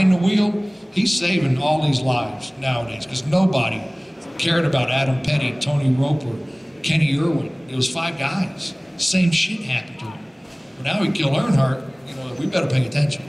behind the wheel, he's saving all these lives nowadays because nobody cared about Adam Petty, Tony Roper, Kenny Irwin. It was five guys. Same shit happened to him. But now we kill Earnhardt, you know, we better pay attention.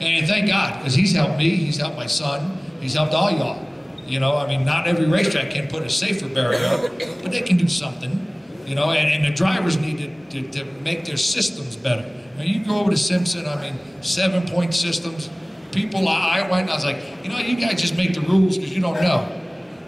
And thank God, because he's helped me, he's helped my son, he's helped all y'all. You know, I mean, not every racetrack can put a safer barrier up, but they can do something. You know, and, and the drivers need to, to, to make their systems better. Now, you go over to Simpson, I mean, seven point systems. People, I, went and I was like, you know, you guys just make the rules because you don't know.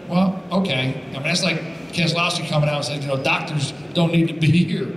Well, okay. I mean, that's like Keselowski coming out and saying, you know, doctors don't need to be here.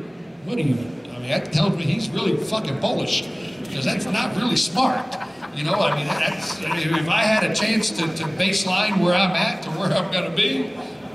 What do you, I mean, that tells me he's really fucking Polish because that's not really smart. You know, I mean, that's, I mean, if I had a chance to, to baseline where I'm at to where I'm going to be,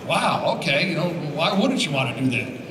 wow, okay, you know, why wouldn't you want to do that?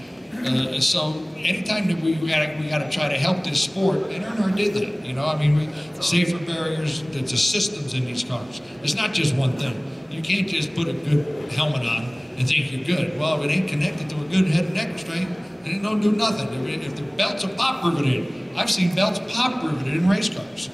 Uh, so anytime that we, got we got to try to help this sport, and Earnhardt did that. You know, I mean, we, safer barriers, the, the systems in these cars. It's not just one thing. You can't just put a good helmet on and think you're good. Well, if it ain't connected to a good head and neck restraint, then it don't do nothing. If, the belts are pop riveted, I've seen belts pop riveted in race cars.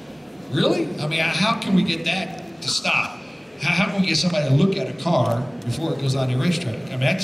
Really? I mean, how can we get that to stop? How, how can we get somebody to look at a car before it goes on the racetrack? I mean,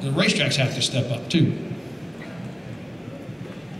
the racetracks have to step up too.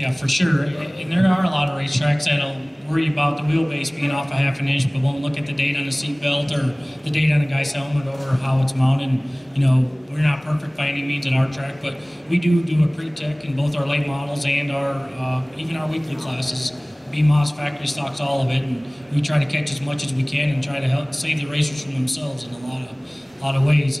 Yeah, for sure. And there are a lot of racetracks that'll worry about the wheelbase being off a half an inch, but won't look at the date on the seatbelt or the date on the guy's helmet or how it's mounted. You know, we're not perfect by any means at our track, but we do do a pre-tech in both our late models and our uh, even our weekly classes. B mods factory stocks all of it, and we try to catch as much as we can and try to help save the racers from themselves in a lot of a lot of ways.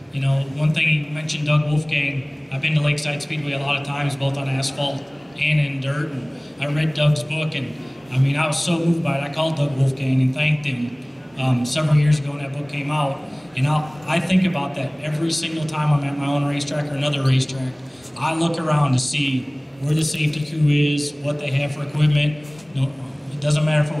You know, one thing you mentioned, Doug Wolfgang. I've been to Lakeside Speedway a lot of times, both on asphalt and in dirt. And I read Doug's book, and I mean, I was so moved by it. I called Doug Wolfgang and thanked him um, several years ago when that book came out. And I'll, I think about that every single time I'm at my own racetrack or another racetrack. I look around to see where the safety crew is, what they have for equipment. You know, it doesn't matter if we're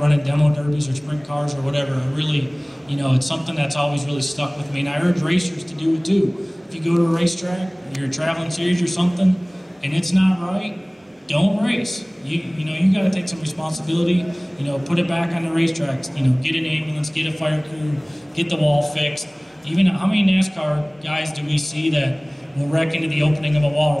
running demo derbies or sprint cars or whatever. I really, you know, it's something that's always really stuck with me. And I urge racers to do it too. If you go to a racetrack, you're a traveling series or something, and it's not right, don't race. You you know you got to take some responsibility. You know, put it back on the racetracks. You know, get an ambulance, get a fire crew, get the wall fixed. Even how many NASCAR guys do we see that will wreck into the opening of a wall?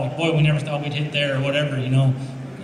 Like, boy, we never thought we'd hit there or whatever. You know,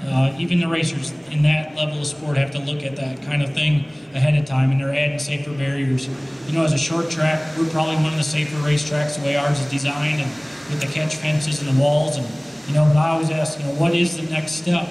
uh, even the racers in that level of sport have to look at that kind of thing ahead of time, and they're adding safer barriers. You know, as a short track, we're probably one of the safer racetracks the way ours is designed, and with the catch fences and the walls and you know, but I always ask, you know, what is the next step?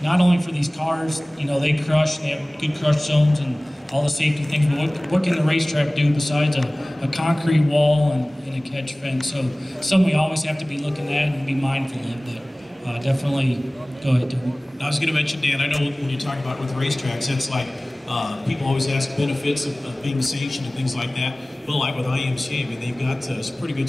Not only for these cars, you know, they crush, they have good crush zones and all the safety things, but what, what can the racetrack do besides a, a concrete wall and, and, a catch fence? So something we always have to be looking at and be mindful of, but uh, definitely, go ahead, I was going to mention, Dan, I know when you talk about with racetracks, it's like uh, people always ask benefits of, of, being sanctioned and things like that. But like with IMCA, I mean, they've got uh, some pretty good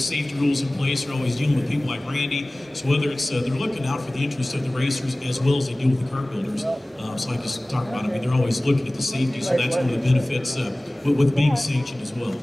safety rules in place. They're always dealing with people like Randy. So whether it's uh, they're looking out for the interest of the racers as well as they deal with the car builders. Uh, so I just talk about, I mean, they're always looking at the safety. So that's one of the benefits uh, with, with, being sanctioned as well.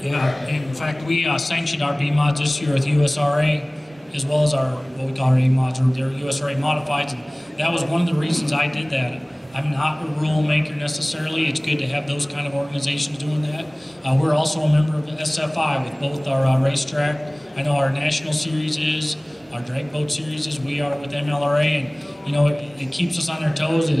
Yeah, in fact, we uh, sanctioned our B mods this year with USRA as well as our what we call our A mods or their USRA modifieds. And that was one of the reasons I did that I'm not a rule maker necessarily. It's good to have those kind of organizations doing that. Uh, we're also a member of SFI with both our uh, racetrack. I know our national series is, our drag boat series is. We are with MLRA, and you know it, it keeps us on our toes. It,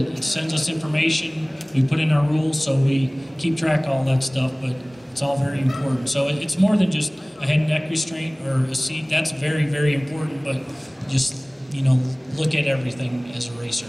it, sends us information. We put in our rules, so we keep track of all that stuff. But it's all very important. So it, it's more than just a head and neck restraint or a seat. That's very very important. But just you know look at everything as a racer.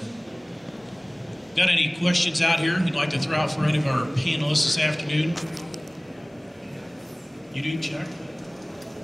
Got any questions out here you'd like to throw out for any of our panelists this afternoon? You do, Chuck?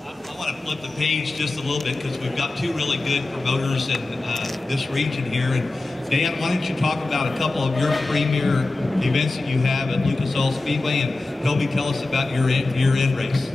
I, I want to flip the page just a little bit because we've got two really good promoters in uh, this region here. And Dan, why don't you talk about a couple of your premier events that you have at Lucas Oil Speedway, and Toby, tell us about your in, your end race.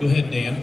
Go ahead, Dan.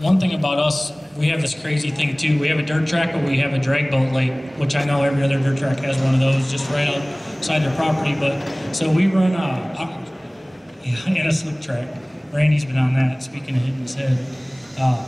One thing about us we have this crazy thing too. We have a dirt track, but we have a drag boat lake, which I know every other dirt track has one of those just right outside their property. But so we run a, uh, and a slick track. Randy's been on that. Speaking of hitting his head, uh,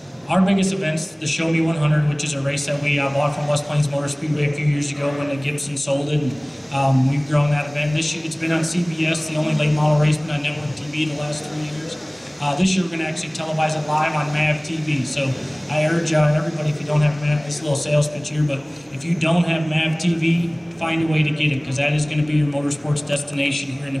our biggest events, the Show Me 100, which is a race that we uh, bought from West Plains Motor Speedway a few years ago when the Gibson sold it. And, um, we've grown that event. This year, it's been on CBS, the only late model race been on network TV the last three years. Uh, this year, we're going to actually televise it live on MAV TV. So I urge uh, everybody, if you don't have MAV, this little sales pitch here, but if you don't have MAV TV, find a way to get it because that is going to be your motorsports destination here in the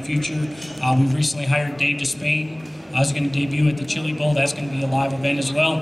future. Uh, we've recently hired Dave Despain. I was going to debut at the Chili Bowl. That's going to be a live event as well.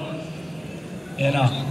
And uh,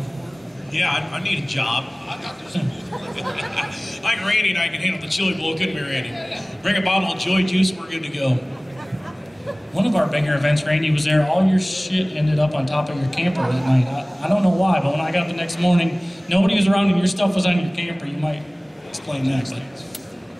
Yeah, I, I need a job. like Randy and I can handle the chili bowl, couldn't we, Randy? Bring a bottle of Joy Juice, we're good to go. One of our bigger events, Randy was there. All your shit ended up on top of your camper that night. I, I don't know why, but when I got the next morning, nobody was around and your stuff was on your camper. You might explain that, but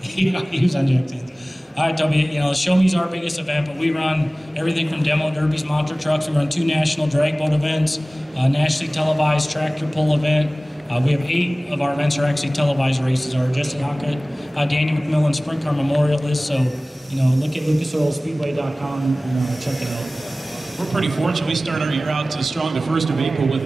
he, was on Jack's hands. All right, Toby, you know, Show Me's our biggest event, but we run everything from demo derbies, monster trucks. We run two national drag boat events, a nationally televised tractor pull event. Uh, we have eight of our events are actually televised races. Our Jesse Hockett, uh, Danny McMillin Sprint Car Memorial list. So, you know, look at lucasoilspeedway.com and uh, check it out. We're pretty fortunate. We start our year out to strong the first of April with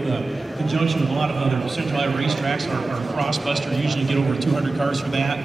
uh, conjunction with a lot of other Central Iowa racetracks. Our, our Crossbuster usually get over 200 cars for that,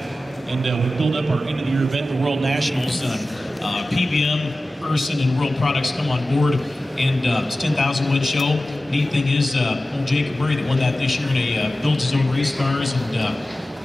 and uh, we build up our end of the year event, the World Nationals. Uh, uh, PBM, Urson, and World Products come on board, and uh, it's 10,000 win show. Neat thing is, uh, old Jacob Murray that won that this year, and he uh, builds his own race cars, and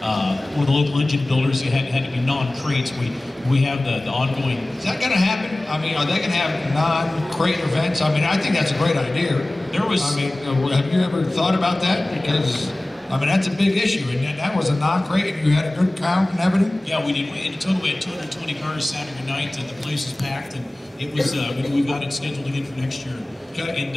uh, one of the local engine builders. It had, had to be non-crates. We we have the, the ongoing Is that going to happen? I mean, are they going to have non-crate events? I mean, I think that's a great idea. There was- I mean, uh, have you ever thought about that? Because, I mean, that's a big issue, and that- was a non-crate, and you had a good count and everything. Yeah, we did. We, in total, we had 220 cars Saturday night, and the place was packed. And it was. Uh, we, we got it scheduled again for next year. Okay. And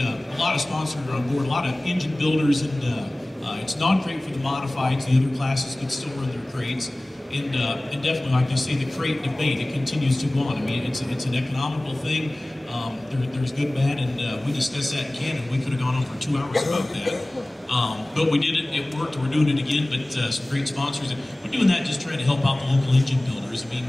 uh, a lot of sponsors are on board. A lot of engine builders, and uh, uh, it's not great for the modifieds. The other classes could still run their crates. And, uh, and definitely, like you say, the crate debate it continues to go on. I mean, it's it's an economical thing. Um, there, there's good, bad, and uh, we discussed that in Canada. We could have gone on for two hours about that, um, but we did it. It worked. We're doing it again. But uh, some great sponsors. And we're doing that just trying to help out the local engine builders. I mean,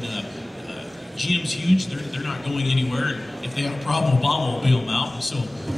uh, uh, GM's huge. They're, they're not going anywhere. If they have a problem, Obama will bail them out. So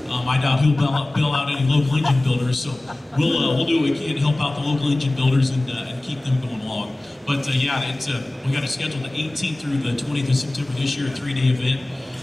um, I doubt he'll bail out, bail out any local engine builders. So we'll uh, we'll do what we can to help out the local engine builders and, uh, and keep them going along. But uh, yeah, it's uh, we got it scheduled the 18th through the 20th of September this year, a three-day event.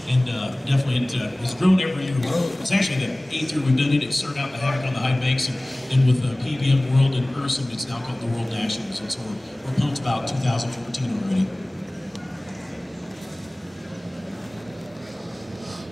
And uh, definitely, it uh, has grown every year. It's actually the eighth year we've done it. It started out the Havoc on the High Banks, and, and with PBM World and Urson, it's now called the World Nationals. And so we're, we're pumped about 2014 already.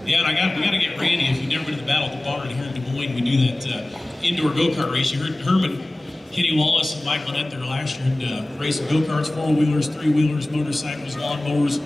Yeah, and I got we got to get Randy. If you've never been to the Battle of the Barn here in Des Moines, we do that uh, indoor go kart race. You heard Herman, Kenny Wallace, and Mike Lynette there last year and uh, racing go karts, four wheelers, three wheelers, motorcycles, lawnmowers.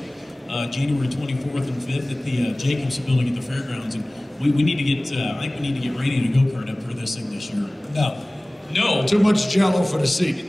Uh, January 24th and 5th at the uh, Jacobson Building at the fairgrounds, and we, we need to get uh, I think we need to get Randy to go kart up for this thing this year. No. No, Too much jello for the seat.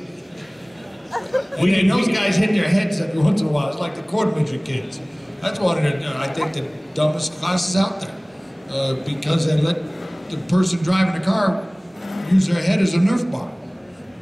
We can- those guys hit their heads every once in a while. It's like the quarter midget kids. That's one of the, uh, I think, the dumbest classes out there. Uh, because they let the person driving the car use their head as a Nerf bar.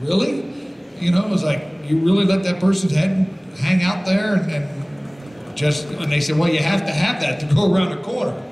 Really? You know, it's like, you really let that person's head hang out there and, and just, and they said, well, you have to have that to go around the corner.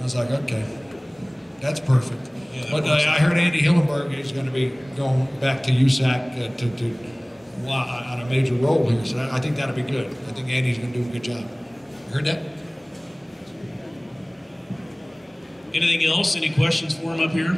I was like, okay, that's perfect. Yeah, that but uh. I heard Andy Hillenburg is going to be going back to USAC uh, to, to on a major role here, so I think that'll be good. I think Andy's going to do a good job. You heard that? Anything else? Any questions for him up here?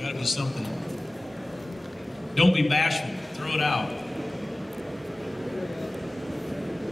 Got to be something. Don't be bashful. Throw it out.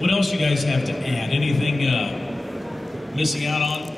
What else you guys have to add? Anything uh, missing out on?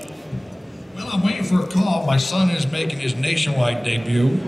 Well, I'm waiting for a call. My son is making his nationwide debut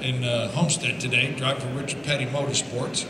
in uh, Homestead today, driving for Richard Petty Motorsports,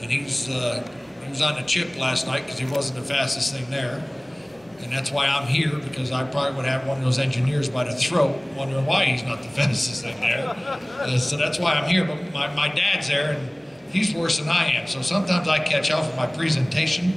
and he's uh, he was on the chip last night because he wasn't the fastest thing there, and that's why I'm here because I probably would have one of those engineers by the throat, wondering why he's not the fastest thing there. Uh, so that's why I'm here. But my, my dad's there, and he's worse than I am. So sometimes I catch hell for my presentation,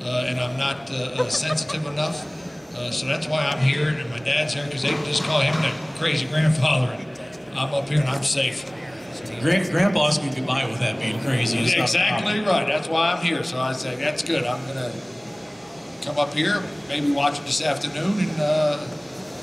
uh, and I'm not uh, uh, sensitive enough. Uh, so that's why I'm here, and my dad's here because they can just call him the crazy grandfather. And I'm up here and I'm safe. Grand, Grandpa's going to get by with that being crazy. It's Exactly right. That's why I'm here. So I say that's good. I'm gonna come up here, maybe watch it this afternoon, and uh,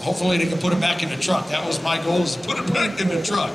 hopefully they can put it back in the truck. That was my goal is to put it back in the truck.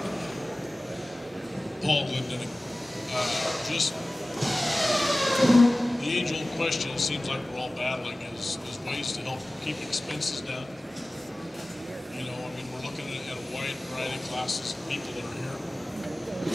Paul Glendinning. Uh, just the age-old question, it seems like we're all battling, is, is ways to help keep expenses down. You know, I mean, we're looking at, a wide variety of classes of people that are here.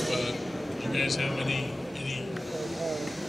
But do you guys have any, any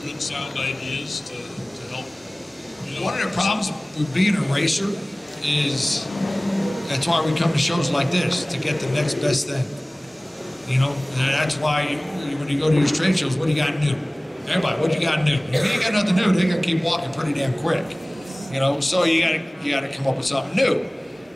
good sound ideas to, to One of the problems with being a racer is that's why we come to shows like this to get the next best thing. You know, that's why you, when you go to these trade shows, what do you got new? Everybody, what you got new? If you ain't got nothing new, they're gonna keep walking pretty damn quick. You know, so you gotta you gotta come up with something new.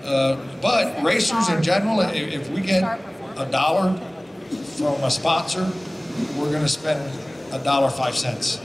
Uh, but racers in general, if, if we get a dollar from a sponsor, we're gonna spend a dollar five cents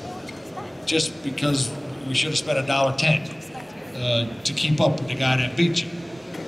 just because we should have spent a dollar ten uh, to keep up with the guy that beat you.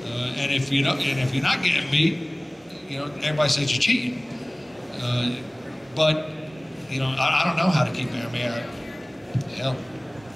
Uh, and if you don't, and if you're not getting beat, you know everybody says you're cheating. Uh, but you know I, I don't know how to keep it. I hell,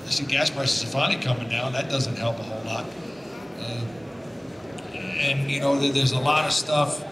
I see gas prices are finally coming down. That doesn't help a whole lot. Uh, and you know there's a lot of stuff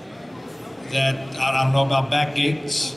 that I I don't know about back gates.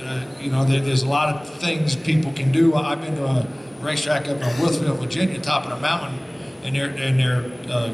Uh, you know, there, there's a lot of things people can do. I've been to a racetrack up in Wytheville, Virginia, top of the mountain, and their and their uh,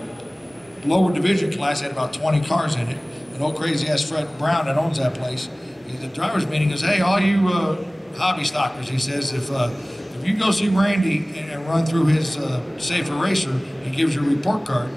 lower division class had about 20 cars in it. And old crazy ass Fred Brown that owns that place, he- the drivers meeting goes, "Hey, all you uh, hobby stockers," he says, if uh, if you go see Randy and, and run through his uh, Safer Racer, he gives you a report card.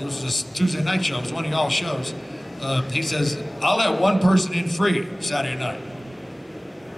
It was this Tuesday night show. It was one of y'all shows. Uh, he says, "I'll let one person in free Saturday night."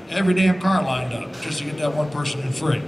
Every damn car lined up just to get that one person in free.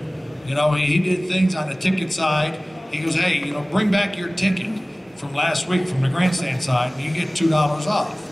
You know, he, he did things on the ticket side. He goes, "Hey, you know, bring back your ticket from last week from the grandstand side, and you get two dollars off."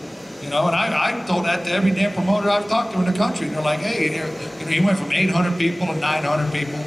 You know, and I, I told that to every damn promoter I've talked to in the country. and They're like, "Hey, you know, he went from 800 people to 900 people.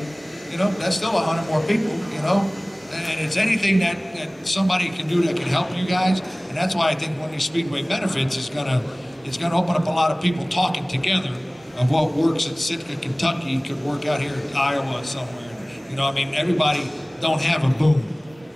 You know, that's still 100 more people. You know, and it's anything that, that somebody can do that can help you guys. And that's why I think one of these speedway benefits is gonna it's gonna open up a lot of people talking together of what works at Sitka, Kentucky could work out here in Iowa somewhere. You know, I mean, everybody don't have a boom.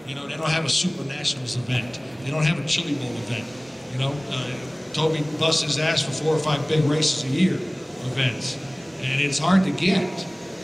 You know, they don't have a Super Nationals event. They don't have a Chili Bowl event. You know, uh, Toby busts his ass for four or five big races a year events, and it's hard to get.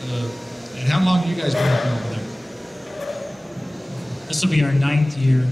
Uh, and how long you guys been over there? This will be our ninth year.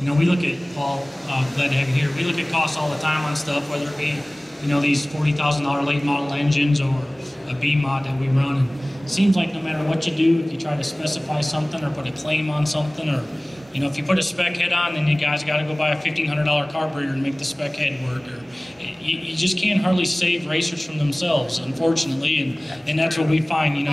You know, we look at Paul, uh, glad to have you here. We look at costs all the time on stuff, whether it be, you know, these forty thousand dollar late model engines or a B mod that we run. And it seems like no matter what you do, if you try to specify something or put a claim on something, or you know, if you put a spec head on, then you guys got to go buy a fifteen hundred dollar carburetor and make the spec head work. Or you, you just can't hardly save racers from themselves, unfortunately. And and that's what we find. You know,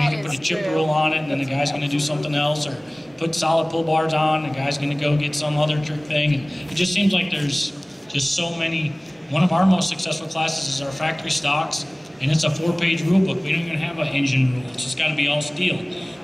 you can put a chip rule on it, and then the guy's going to do something else, or put solid pull bars on, the guy's going to go get some other trick thing. And it just seems like there's just so many. One of our most successful classes is our factory stocks, and it's a four-page rule book. We don't even have an engine rule. It's just got to be all steel.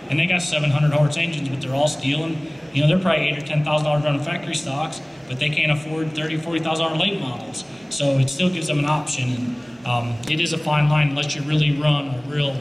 And they got 700 horse engines, but they're all steel, and you know they're probably eight or ten thousand dollars running factory stocks, but they can't afford thirty, forty thousand dollar late models. So it still gives them an option, and um, it is a fine line unless you really run a real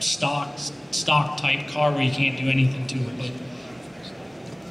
stock stock type car where you can't do anything to it. But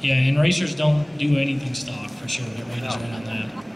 yeah, and racers don't do anything stock for sure. Everybody's right on that.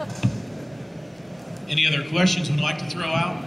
Any other questions we'd like to throw out?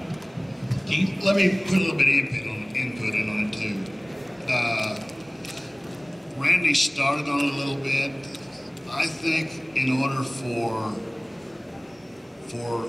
Keith? Let me put a little bit of input on, input in on it too. Uh, Randy started on it a little bit. I think in order for for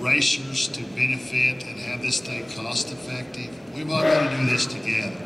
racers to benefit and have this thing cost effective, we've all got to do this together.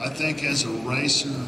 I think as a racer,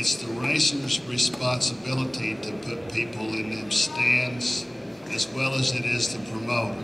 it's the racer's responsibility to put people in them stands as well as it is the promoter.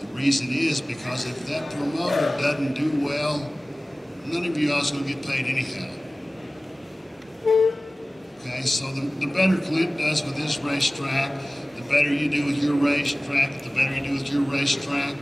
The reason is because if that promoter doesn't do well, none of you all's going to get paid anyhow. Okay, so the, the better Clint does with his racetrack, the better you do with your racetrack, the better you do with your racetrack,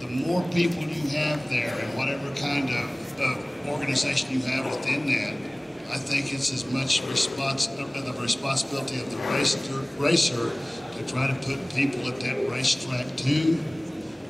the more people you have there and whatever kind of, of organization you have within that, I think it's as much respons- uh, the responsibility of the racer, racer to try to put people at that racetrack too.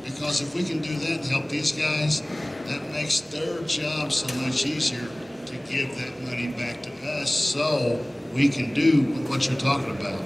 Because if we can do that and help these guys, that makes their job so much easier to give that money back to us so we can do what you're talking about.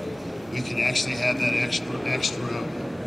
We can actually have that extra extra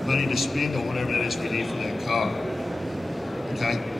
money to spend on whatever that is we need for that car. Okay?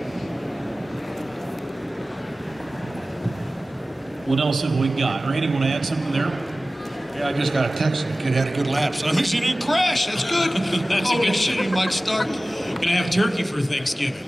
What else have we got? Randy, want to add something there? Yeah, I just got a text. The kid had a good lap, so that means he didn't crash. That's good. That's a Holy good shit, he might start. Gonna have turkey for Thanksgiving.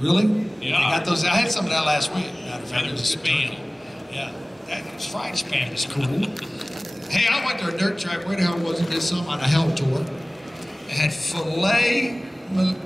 Really? Yeah. I got those. I had some of that last week. Matter of fact, Had it was it spam. Yeah, that fried spam is cool. hey, I went to a dirt track. Where the hell was it? Did something on a hell tour. It had filet, I mean,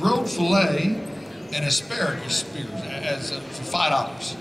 grilled filet and asparagus spears as uh, for five dollars.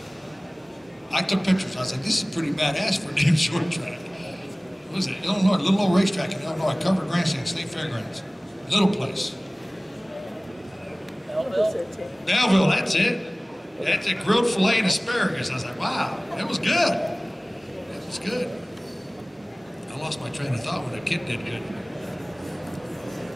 I took pictures. I was like, this is pretty badass for a damn short track. What was it? Illinois, little old racetrack in Illinois, covered grandstand, state fairgrounds, little place. Belleville, that's it. That's it. Grilled filet and asparagus. I was like, wow, that was good. That was good. I lost my train of thought when a kid did good.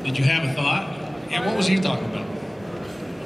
Did you have a thought? Yeah, what was he talking about?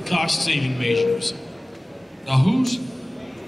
Cost saving measures. Now who's?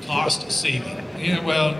Cost saving. Yeah, well,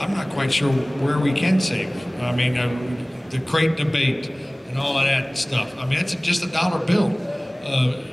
I'm not quite sure where we can save. I mean, uh, the crate debate and all of that stuff. I mean, it's just a dollar bill. Uh,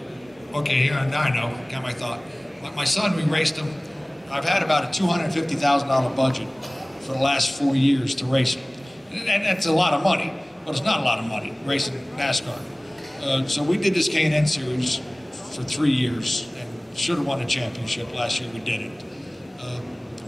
okay, here now I know. Got my thought. My, my son, we raced him. I've had about a two hundred fifty thousand dollar budget for the last four years to race him, and that's a lot of money. But it's not a lot of money racing NASCAR. Uh, so we did this K&N series for three years and should have won a championship. Last year we did it. Uh,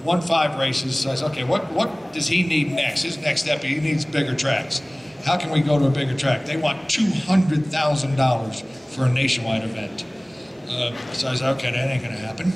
won five races. So I said, okay, what, what does he need next? His next step, he needs bigger tracks. How can we go to a bigger track? They want $200,000 for a nationwide event. Uh, so I said, okay, that ain't going to happen.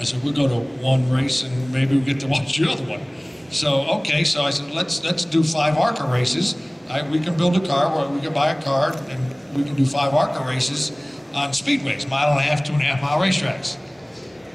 I said, we'll go to one race and maybe we'll get to watch the other one. So, okay, so I said, let's, let's do five ARCA races. I, we can build a car, where we can buy a car, and we can do five ARCA races on speedways, mile and a half, two and a half mile racetracks.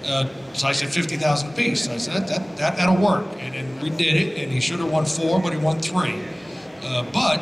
Uh, so I said 50,000 apiece. So I said, that, that, that, that'll work. And, and we did it, and he should have won four, but he won three. Uh, but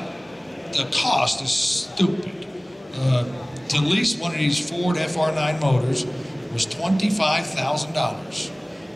the cost is stupid. Uh, to lease one of these Ford FR9 motors was $25,000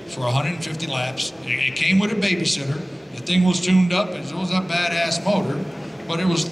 for 150 laps. It, it came with a babysitter. The thing was tuned up. It was a badass motor, but it was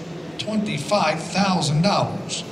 $25,000.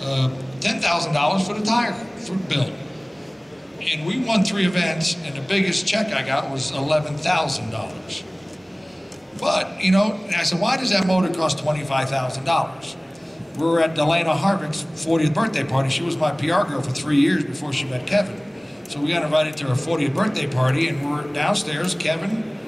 Uh, $10,000 for the tire for bill. And we won three events, and the biggest check I got was $11,000. But, you know, I said, why does that motor cost $25,000? We were at Delana Harvick's 40th birthday party. She was my PR girl for three years before she met Kevin. So we got invited to her 40th birthday party, and we're downstairs. Kevin,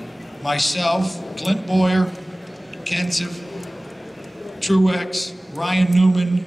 myself, Clint Bowyer, Kenseth, Truex, Ryan Newman,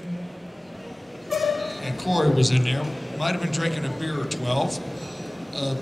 and Corey was in there. Might have been drinking a beer or 12. Uh,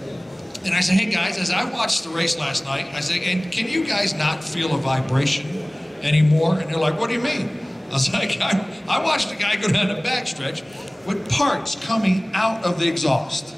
and I said, hey guys, as I watched the race last night, I said, and can you guys not feel a vibration anymore? And they're like, what do you mean? I was like, I, I watched a guy go down the backstretch with parts coming out of the exhaust.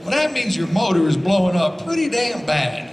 Well, that means your motor is blowing up pretty damn bad.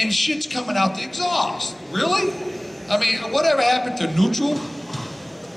And shit's coming out the exhaust. Really? I mean, whatever happened to neutral?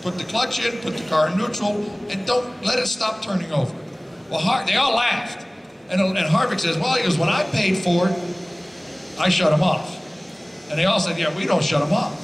Put the clutch in, put the car in neutral, and don't let it stop turning over. Well, Har- they all laughed. And, and Harvick says, well, he goes, when I paid for it, I shut him off. And they all said, yeah, we don't shut him off.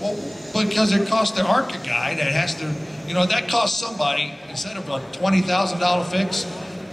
Well, because it cost the ARCA guy that has to, you know, that cost somebody, instead of a $20,000 fix,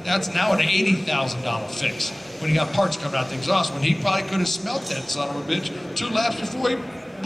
that's now an $80,000 fix when he got parts coming out the exhaust, when he probably could have smelt that son of a bitch two laps before he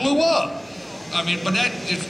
blew up. I mean, but that is,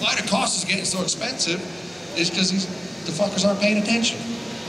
why the cost is getting so expensive is because the fuckers aren't paying attention.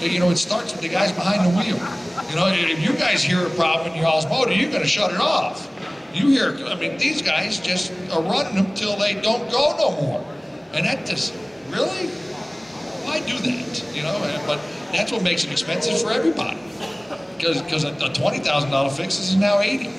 You know, it starts with the guys behind the wheel. You know, if you guys hear a problem in y'all's motor, you're going to shut it off. You hear, I mean, these guys just are running them till they don't go no more. And that just, really? Why do that? You know, but that's what makes it expensive for everybody. Because a $20,000 fix is now 80.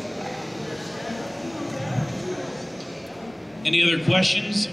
Any other questions?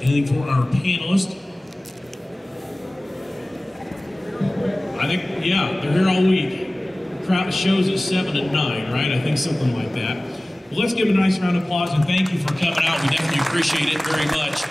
Anything for our panelist? I think, yeah, they're here all week. Crowd shows at 7 and 9, right? I think something like that. Well, let's give a nice round of applause and thank you for coming out. We definitely appreciate it very much.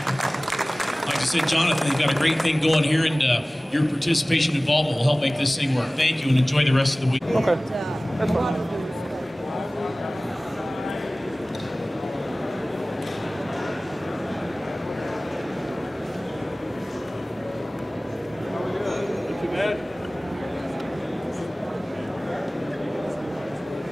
Like I said, Jonathan, you've got a great thing going here, and uh, your participation and involvement will help make this thing work. Thank you, and enjoy the rest of the week. Okay. That's fine.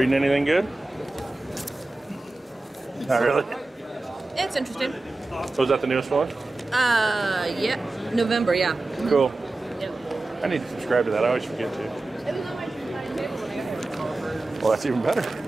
Reading anything good? Not really. It's interesting. So is that the newest one? Uh, yeah, November, yeah. Cool. Yeah. I need to subscribe to that. I always forget to. Well, that's even better.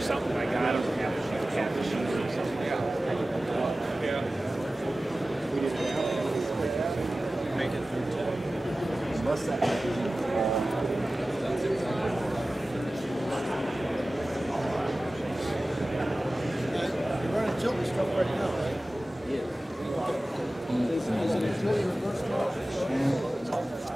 Something, I got them half a sheet, half a sheet or something. Yeah. Yeah. Make it through ten. Must that You're running tilt stuff right now, right?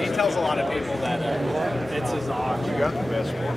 He tells a lot of people that uh, it's his ox. You got the best one.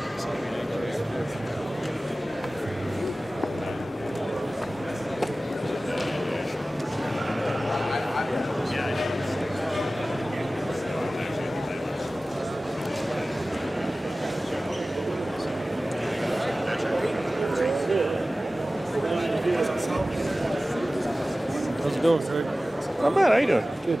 How's it going, sir? Not bad. How you doing? Good.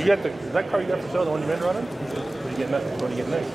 You got the is that car you got for sale? The one you've been running? What do you get next? What do you get next?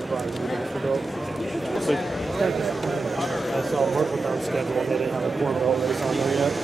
We'll see. I saw work with on schedule. They didn't have a core belt race on there yet.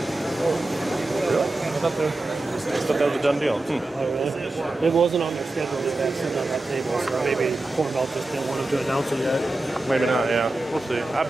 Really? I thought, the, I thought that was a done deal. Hmm. Oh, really? It wasn't on their schedule. They've been sitting on that table, so maybe core belt just didn't want them to announce it yet. Maybe not. Yeah, we'll see. I,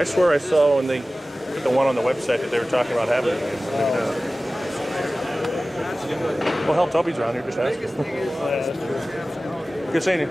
I swear I saw when they put the one on the website that they were talking about having it. again, but maybe not. Well, hell, Toby's around here. Just ask. Good seeing you.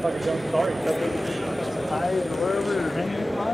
Fucking jump car, you cut it. Tie it wherever, or hang it by.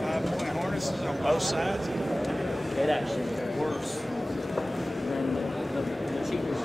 Five point harnesses on both sides. It actually worse than the, the, the cheapest.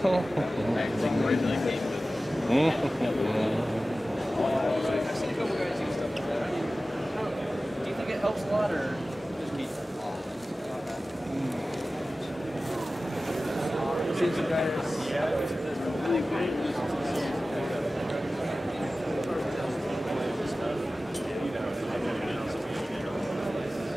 Do you think it helps a lot or just keeps it? Since you guys, yeah, it's it's really great.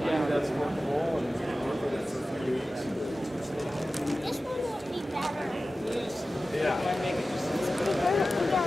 Yeah, that's workable and work with it for a few weeks. This one will be better. Yeah. Uh,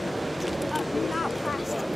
not plastic.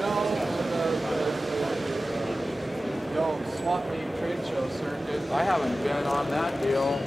Yo, swap meet trade show circuit. I haven't been on that deal.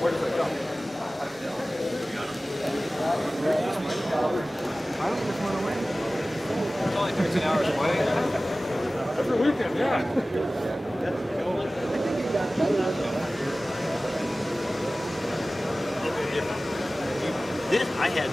Where does only 13 hours away. Every weekend, yeah. This I had,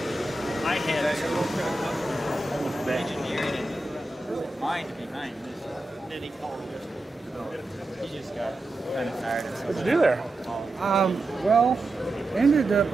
I had engineering and mind behind this. Then he called this. He just got kind of tired of What'd you do there? Um, well, ended up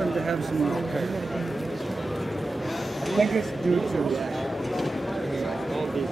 having to have some. I think it's due to.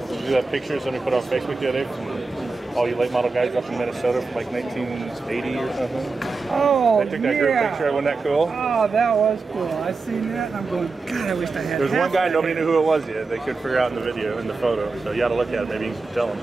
Did you have pictures somebody put on Facebook the other day from all you late model guys up in Minnesota from like 1980 or something? Oh, They took that yeah. group picture. Wasn't that cool? Oh, that was cool. I seen that and I'm going, God, I wish I had. There's one guy nobody knew who it was yet. They couldn't figure out in the video, in the photo. So you got to look at it. Maybe you can tell them.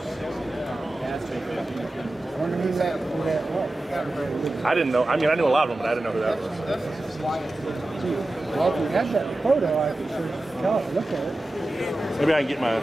I wonder who that, who that was. I didn't know. I mean, I knew a lot of them, but I didn't know who that was. Well, if you had that photo, I could sure tell it. Look at it. Maybe I can get my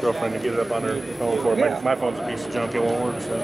girlfriend to get it up on her phone for. Yeah. My, my phone's a piece of junk. It won't work. So.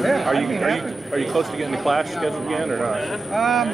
Yeah, Are you are you are you close to getting the class scheduled again or not? Um,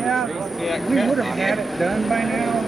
yeah, we would have had it done by now,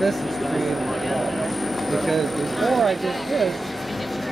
this is creative. Because before I did this,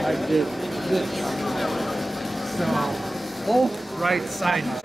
I did this. So, both right sides.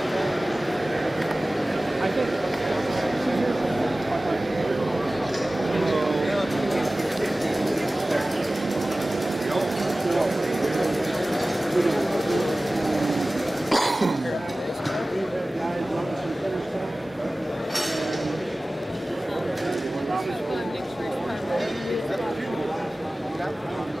Yeah.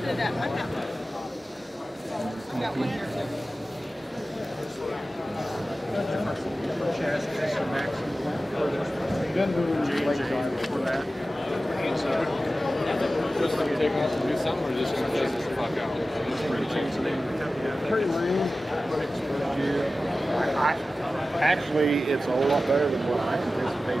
Actually, it's a whole lot better than what I anticipated.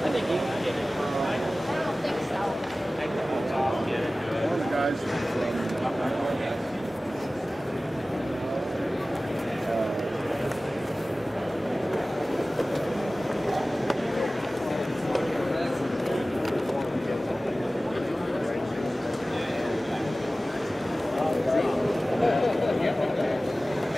I think you can get it. I don't think so. One of the guys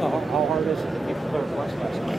How, how hard is it to keep the clear flush last night?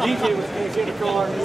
DJ was going to get a call on his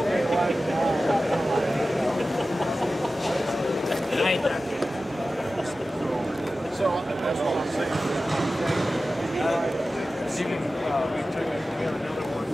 So that's what I'm saying. Uh, even, uh, we took, we got another one.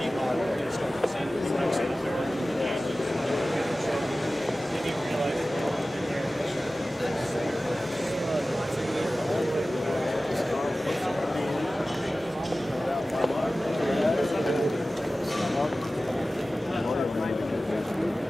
He, uh, it's, it's,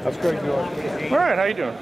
What's Greg? All right, how you doing?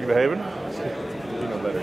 You behaving? You know better.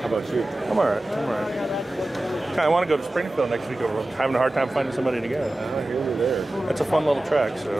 How about you? I'm all right. I'm all right. I want to go to Springfield next week. Over having a hard time finding somebody to go. Ah, I hear you're there. It's a fun little track. So,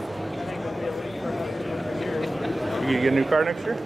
you gonna get a new car next year?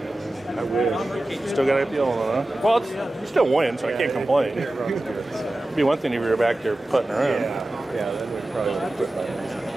I wish. Still got to get the old one, huh? Well, it's, you still win, so I can't complain. It'd be one thing if you were back there putting around. Yeah, yeah, then we probably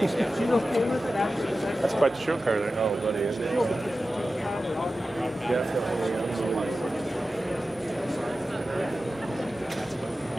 would quit by now. That's quite the show car there. Oh, buddy, isn't it?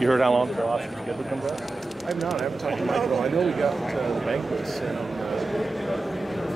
You heard how long the Oscar schedule comes out? I've not. I haven't talked to Michael. I know we got uh, the banquets in uh,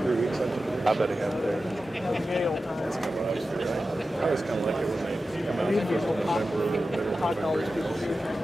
three weeks. I think. I bet he got there. That's kind of what I was thinking. I always kind of like it when they come out in November, middle of November.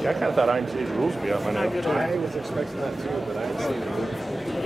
Yeah, I kind of thought IMCA's rules would be out by now. I was expecting that too, but I didn't see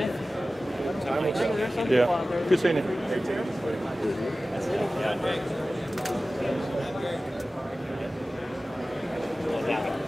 it. Time will tell. Yeah. Good seeing you.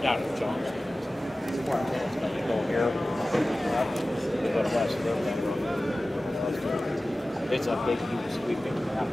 Down in Johnson. Here. It's a big, huge sweeping out.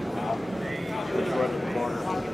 It's right the corner.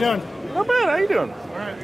doing? Not bad. How you doing? All right.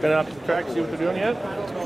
Been out to the track, see what they're doing yet?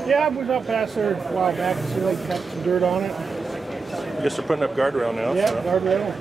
Yeah, I was up past there a while back to see if they got some dirt on it. I Guess they're putting up guardrail now. Yeah, so. guardrail.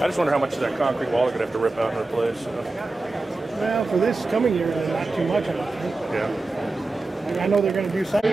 I just wonder how much of that concrete wall they're gonna have to rip out and replace. So. Well, for this coming year, not too much, I don't think. Yeah. I know they're gonna do something.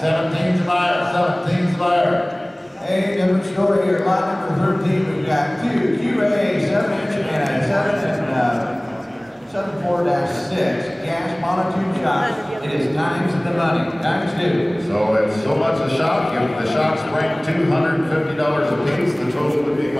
Seventeen Meyer, seventeen Meyer. A different story here. Lot number 13, we've got two QA 7 inch and uh, 7 four dash 6 gas monotube shocks. It is times the money, times two. So it's so much a shock. If the shocks rank $250 a piece, the total would be $500.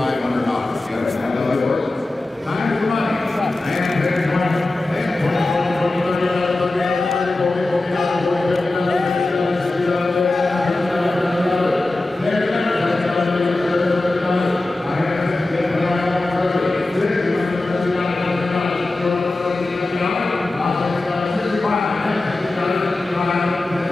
Times the money. And there's 20, 20, 20, 20, 30,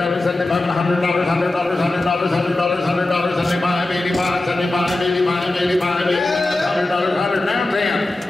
dollars seventy-five, and a hundred dollars, hundred dollars, hundred dollars, hundred dollars, hundred dollars, seventy-five, eighty-five, seventy-five, eighty-five, eighty-five, eighty-five, hundred dollars,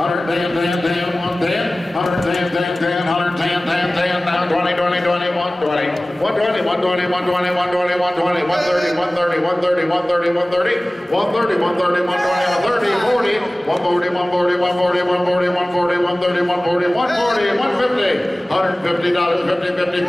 100, Dan, Dan, Dan, 1, Dan, 110, Dan, Dan, 110, Dan, Dan, now 20, 20, 20, 120, 120, 120, 120, 120, 120, 130, 130, 130, 130, 130, 130, 130, 120, 130, 40, 140, 140, 140, 140, 140, 130, 140, 140, 150, 150 dollars, 50, 50,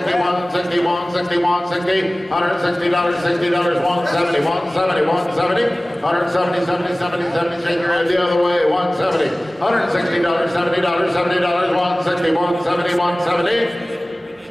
51, 61, 61, 61, 60, 160 dollars, 60 dollars, 170, 170, 170. 170, 70, 70, 70, shake your head the other way, 170, $160, $70, $70, 160, 170, 170.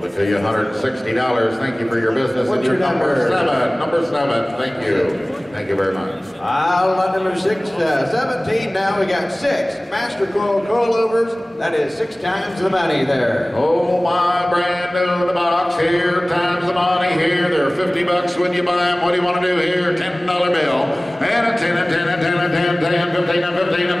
Over to you, $160. Thank you for your business. What's your, your number? Seven. Number seven. Thank you. Thank you very much. I'll let number six, uh, 17 now. We got six Master Coil coilovers. That is six times the money there. Oh, my brand new the box here. Times the money here. There are 50 bucks when you buy them. What do you want to do here? $10 bill. And a 10, a 10, a 10, a 10, 10, 15, a 15, a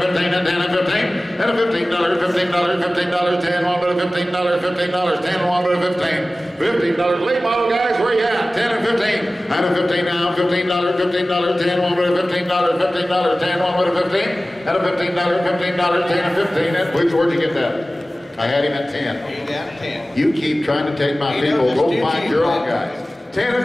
15, a 10, a 15. And a $15, $15, $15, 10, one the $15, $15, 10, one to the 15. $15. Late model guys, where you at? 10 and 15. And a 15 now, $15, $15, 10, one the $15, $15, 10, one to the 15. And a $15, $15, 10 and 15. And which, where'd you get that? I had him at 10. He got 10. You keep trying to take my people. Go find your own guys. 10 and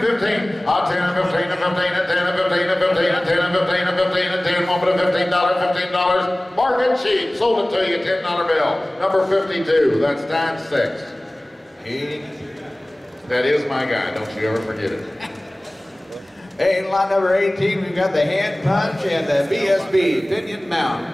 15. Ah, 10 and 15 and 15 and 10 and 15 and 15 and 10 and 15 and 15 and 10. One for the $15, $15. Bargain cheap. Sold it to you. $10 bill. Number 52. That's times six. He, That is my guy. Don't you ever forget it. Hey, in lot number 18, we've got the hand punch and the BSB pinion mount.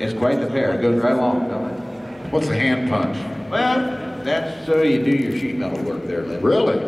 It's quite the pair. It goes right along, don't it? What's the hand punch? Well, that's so you do your sheet metal work there, Lynn. Really?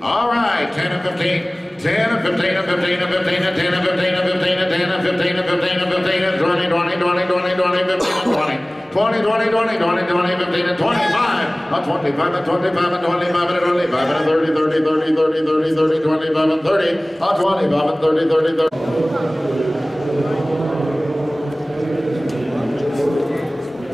All right, 10 and 15, 10 and 15 and 15 and 15 and 10 and 15 and 15 and 10 and 15 and 15 and 15 and 20, 20, 20, 20, 20, 15 and 20. 20, 20, 20, 20, 20, 15 and 25. A 25 and 25 and 25 and 25 and 30, 30, 30, 30, 30, 30, 25 and 30. A 25 and 30, 30, 30.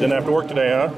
Didn't have to work today, huh?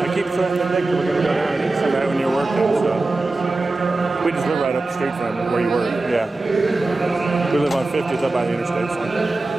I keep threatening Nick that we're gonna go down and eat some when you're working, so. We just live right up the street from where you work, yeah. We live on 50th up by the interstate, so.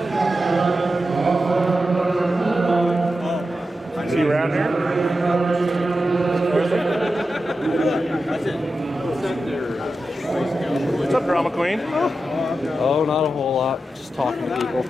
It? What's up, drama queen? Oh, not a whole lot. Just talking to people.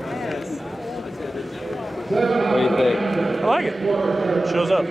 What do you think? I like it. Shows up.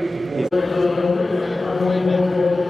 seen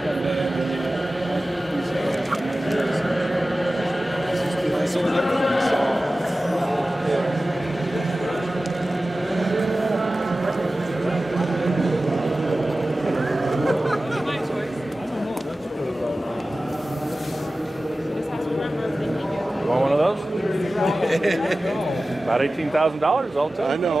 About eighteen thousand dollars, I'll tell you. I know.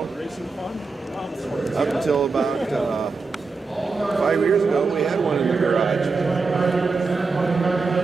Up until about uh, five years ago, we had one in the garage.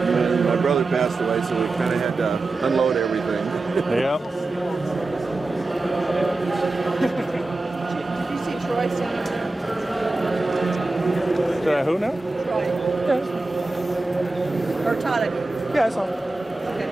And my brother passed away, so we kind of had to unload everything. Yeah. Did you see Troy standing there? Did I who now? Troy. Or Todd, I. Yeah, I saw him. Okay.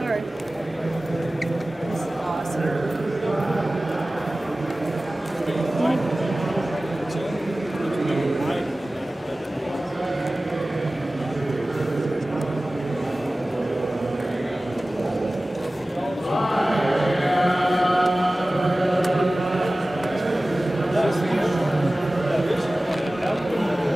All right.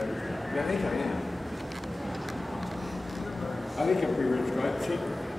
Yeah, I think I am. I think